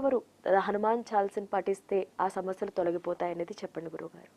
ఎవరెవరు హనుమాన్ చాల్సిని పఠిస్తే ఆ సమస్యలు తొలగిపోతాయనేది చెప్పండి గురువుగారు.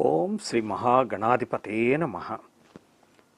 ఓం శ్రీ మహాగణాధిపతే నమ.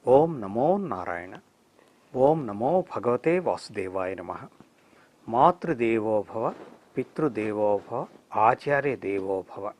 ఓం నమో నారాయణ. ఓం నమో భగవతే వాసుదేవాయ నమ. మాతృదేవోభవ పితృదేవోభవ ఆచార్య దేవోభవ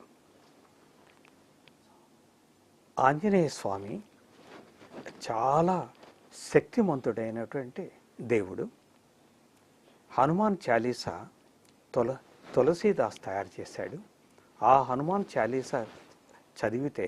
ఆంజనేయ స్వామి చాలా శక్తిమంతుడైనటువంటి దేవుడు. హనుమాన్ చాలీసా తుల తులసీదాస్ తయారు చేశాడు. ఆ హనుమాన్ చాలీసా చదివితే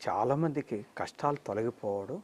చాలామందికి కష్టాలు తొలగిపోవడం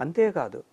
అంతేకాదు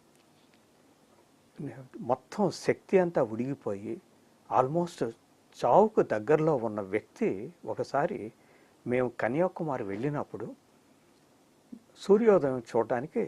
మొత్తం శక్తి అంతా ఉడిగిపోయి ఆల్మోస్ట్ చావుకు దగ్గరలో ఉన్న వ్యక్తి ఒకసారి మేము కన్యాకుమారి వెళ్ళినప్పుడు సూర్యోదయం చూడడానికి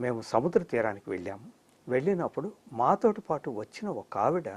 మేము సముద్ర తీరానికి వెళ్ళాము. వెళ్ళినప్పుడు మాతోటి పాటు వచ్చిన ఒక ఆవిడ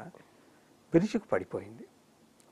పిరుచుకు పడిపోయింది.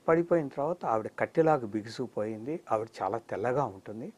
పడిపోయిన తర్వాత ఆవిడ కట్టెలాగా బిగుసుకుపోయింది. ఆవిడ చాలా తెల్లగా ఉంటుంది.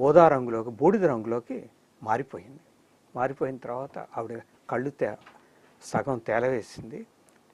ఓదా రంగులోకి బూడిద రంగులోకి మారిపోయింది. మారిపోయిన తర్వాత ఆవిడ కళ్ళు తే సగం తేలవేసింది.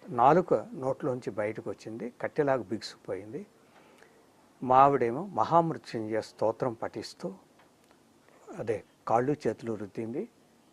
నాలుక నోట్లోంచి బయటకు వచ్చింది కట్టెలాగా బిగుసుకుపోయింది. మా ఆవిడేమో మహామృత్యుంజయ స్తోత్రం పఠిస్తూ అదే కాళ్ళు చేతులు రుద్దింది.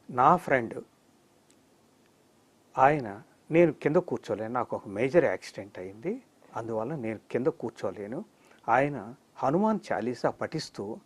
నా ఫ్రెండ్ ఆయన నేను కింద కూర్చోలేను. నాకు ఒక మేజర్ యాక్సిడెంట్ అయింది. అందువల్ల నేను కింద కూర్చోలేను. ఆయన హనుమాన్ చాలీసా పఠిస్తూ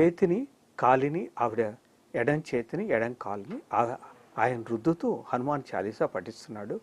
చేతిని కాలిని ఆవిడ ఎడం చేతిని ఎడం కాలుని ఆ- ఆయన రుద్దుతూ హనుమాన్ చాలీసా పఠిస్తున్నాడు.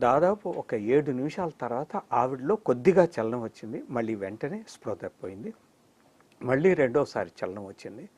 దాదాపు ఒక ఏడు నిమిషాల తర్వాత ఆవిడలో కొద్దిగా చలనం వచ్చింది. మళ్ళీ వెంటనే స్పృహ తప్పిపోయింది. మళ్ళీ రెండోసారి చలనం వచ్చింది.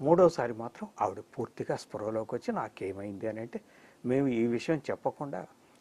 మూడోసారి మాత్రం ఆవిడ పూర్తిగా స్పృహలోకి వచ్చి నాకేమైంది? అని అంటే మేము ఈ విషయం చెప్పకుండా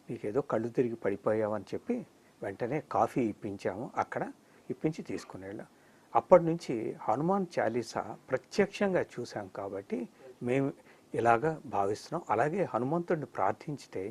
నీకేదో కళ్ళు తిరిగి పడిపోయావని చెప్పి వెంటనే కాఫీ ఇప్పించాము. అక్కడ ఇప్పించి తీసుకుని వెళ్ళాం అప్పటి నుంచి హనుమాన్ చాలీసా ప్రత్యక్షంగా చూసాం కాబట్టి మేము ఇలాగా భావిస్తున్నాం. అలాగే హనుమంతుడిని ప్రార్థించితే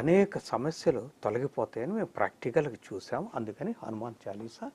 అనేక సమస్యలు తొలగిపోతాయని మేము ప్రాక్టికల్గా చూసాము అందుకని హనుమాన్ చాలీసా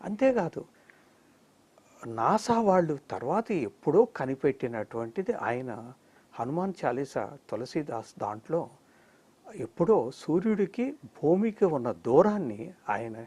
అంతేకాదు నాసా వాళ్ళు తర్వాత ఎప్పుడో కనిపెట్టినటువంటిది ఆయన హనుమాన్ చాలీసా తులసీదాస్ దాంట్లో ఎప్పుడో సూర్యుడికి భూమికి ఉన్న దూరాన్ని ఆయన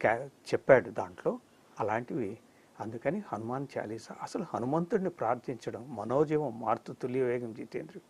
క్యా- చెప్పాడు దాంట్లో. అలాంటివి అందుకని హనుమాన్ చాలీసా అసలు హనుమంతుడిని ప్రార్థించడం మనోజీవం మార్తు తుల్యవేగం జితేంద్రు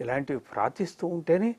ఇలాంటివి ప్రార్థిస్తూ ఉంటేనే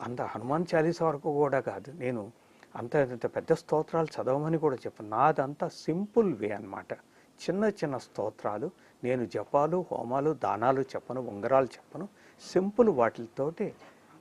అంత హనుమాన్ చాలీసా వరకు కూడా కాదు. నేను అంత ఇంత పెద్ద స్తోత్రాలు చదవమని కూడా చెప్పను. నాదంతా సింపుల్ వే అన్నమాట. చిన్న చిన్న స్తోత్రాలు. నేను జపాలు హోమాలు దానాలు చెప్పను ఉంగరాలు చెప్పను సింపుల్ వాటితోటి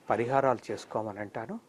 పరిహారాలు చేసుకోమని అంటాను.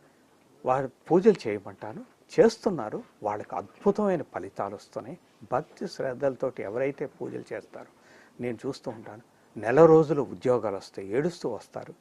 వారు పూజలు చేయమంటాను. చేస్తున్నారు. వాళ్ళకి అద్భుతమైన ఫలితాలు వస్తున్నాయి. భక్తి శ్రద్ధలతోటి ఎవరైతే పూజలు చేస్తారో నేను చూస్తూ ఉంటాను. నెల రోజులు ఉద్యోగాలు వస్తాయి ఏడుస్తూ వస్తారు.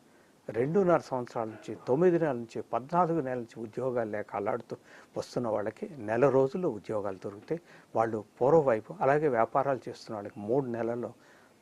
రెండున్నర సంవత్సరాల నుంచి తొమ్మిది నెలల నుంచి పద్నాలుగు నెలల నుంచి ఉద్యోగాలు లేక అల్లాడుతూ వస్తున్న వాళ్ళకి నెల రోజుల్లో ఉద్యోగాలు దొరుకుతాయి వాళ్ళు పూర్వవైపు అలాగే వ్యాపారాలు చేస్తున్న వాళ్ళకి మూడు నెలల్లో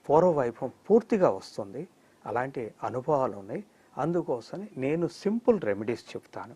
పూర్వవైభవం పూర్తిగా వస్తుంది. అలాంటి అనుభవాలు ఉన్నాయి. అందుకోసమని నేను సింపుల్ రెమెడీస్ చెప్తాను.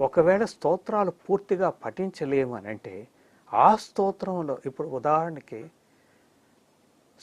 ఒకవేళ స్తోత్రాలు పూర్తిగా పఠించలేము అని అంటే ఆ స్తోత్రంలో ఇప్పుడు ఉదాహరణకి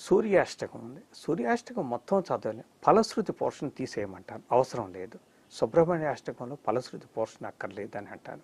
సూర్యాష్టకం ఉంది. సూర్యాష్టకం మొత్తం చదవలేము ఫలశ్రుతి పోర్షన్ తీసేయమంటాను. అవసరం లేదు. సుబ్రహ్మణ్య అష్టకంలో ఫలశ్రుతి పోర్షన్ అక్కర్లేదని అంటాను.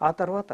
ఆ తర్వాత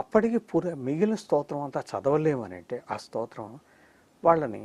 అప్పటికి పూర మిగిలిన స్తోత్రం అంతా చదవలేమని అంటే ఆ స్తోత్రం వాళ్ళని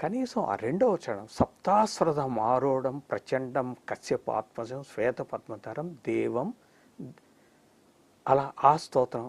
కనీసం ఆ రెండవ చరణం సప్తాశ్రదం ఆరోడం ప్రచండం కశ్యపాత్మజం శ్వేతపద్మధరం దేవం అలా ఆ స్తోత్రం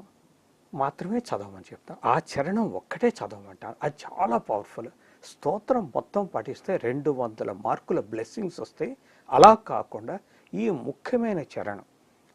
మాత్రమే చదవమని చెప్తాను ఆ చరణం ఒక్కటే చదవమంటాను అది చాలా పవర్ఫుల్ స్తోత్రం మొత్తం పఠిస్తే రెండు వందల మార్కుల బ్లెస్సింగ్స్ వస్తాయి అలా కాకుండా ఈ ముఖ్యమైన చరణం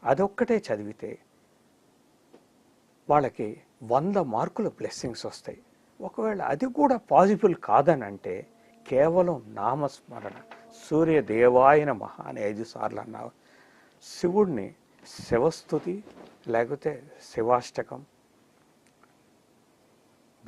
అదొక్కటే చదివితే వాళ్ళకి వంద మార్కుల బ్లెస్సింగ్స్ వస్తాయి. ఒకవేళ అది కూడా పాసిబుల్ కాదని అంటే కేవలం నామస్మరణ. సూర్యదేవాయన మహా అని ఐదు సార్లు అన్నావు. శివుడిని శివస్థుతి లేకపోతే శివాష్టకం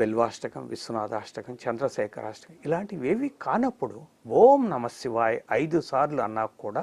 బెల్వాష్టకం విశ్వనాథాష్టకం చంద్రశేఖరాష్టకం ఇలాంటివి ఏవి కానప్పుడు ఓం నమ ఐదు సార్లు అన్నా కూడా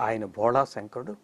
ఆయన భోళా శంకరుడు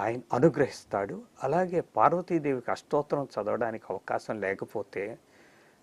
ఆయన అనుగ్రహిస్తాడు. అలాగే పార్వతీదేవికి అష్టోత్తరం చదవడానికి అవకాశం లేకపోతే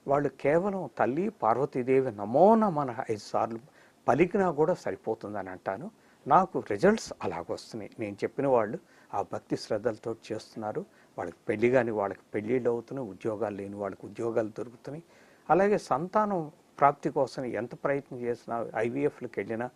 వాళ్ళు కేవలం తల్లి పార్వతీదేవి నమో నమన ఐదు సార్లు పలికినా కూడా సరిపోతుందని అంటాను. నాకు రిజల్ట్స్ అలాగొస్తున్నాయి. నేను చెప్పిన వాళ్ళు ఆ భక్తి శ్రద్ధలతో చేస్తున్నారు. వాళ్ళకి పెళ్ళి కానీ వాళ్ళకి పెళ్ళిళ్ళు అవుతున్నాయి ఉద్యోగాలు లేని వాళ్ళకి ఉద్యోగాలు దొరుకుతున్నాయి. అలాగే సంతానం ప్రాప్తి కోసం ఎంత ప్రయత్నం చేసినా ఐవీఎఫ్లకు వెళ్ళినా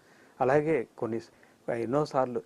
అలాగే కొన్ని ఎన్నోసార్లు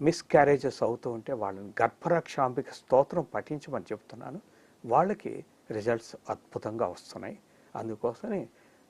మిస్ క్యారేజెస్ అవుతూ ఉంటే వాళ్ళని గర్భరక్షాంబిక స్తోత్రం పఠించమని చెప్తున్నాను. వాళ్ళకి రిజల్ట్స్ అద్భుతంగా వస్తున్నాయి. అందుకోసమే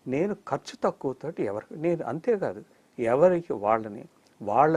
నేను ఖర్చు తక్కువతోటి ఎవరికి నేను అంతేకాదు ఎవరికి వాళ్ళని వాళ్ళ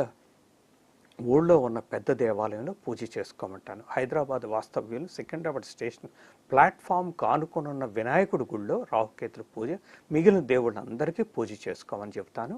ఊళ్ళో ఉన్న పెద్ద దేవాలయంలో పూజ చేసుకోమంటాను. హైదరాబాద్ వాస్తవ్యులు సికింద్రాబాద్ స్టేషన్ ప్లాట్ఫామ్ కానుకొని ఉన్న వినాయకుడి గుళ్ళో రాహుకేతుల పూజ మిగిలిన దేవుళ్ళందరికీ పూజ చేసుకోమని చెప్తాను.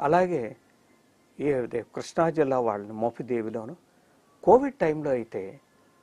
అలాగే ఏ కృష్ణా జిల్లా వాళ్ళని మోపిదేవిలోను కోవిడ్ టైంలో అయితే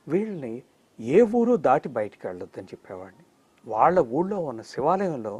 వీళ్ళని ఏ ఊరు దాటి బయటికి వెళ్ళొద్దని చెప్పేవాడిని. వాళ్ళ ఊళ్ళో ఉన్న శివాలయంలో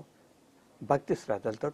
భక్తి శ్రద్ధలతో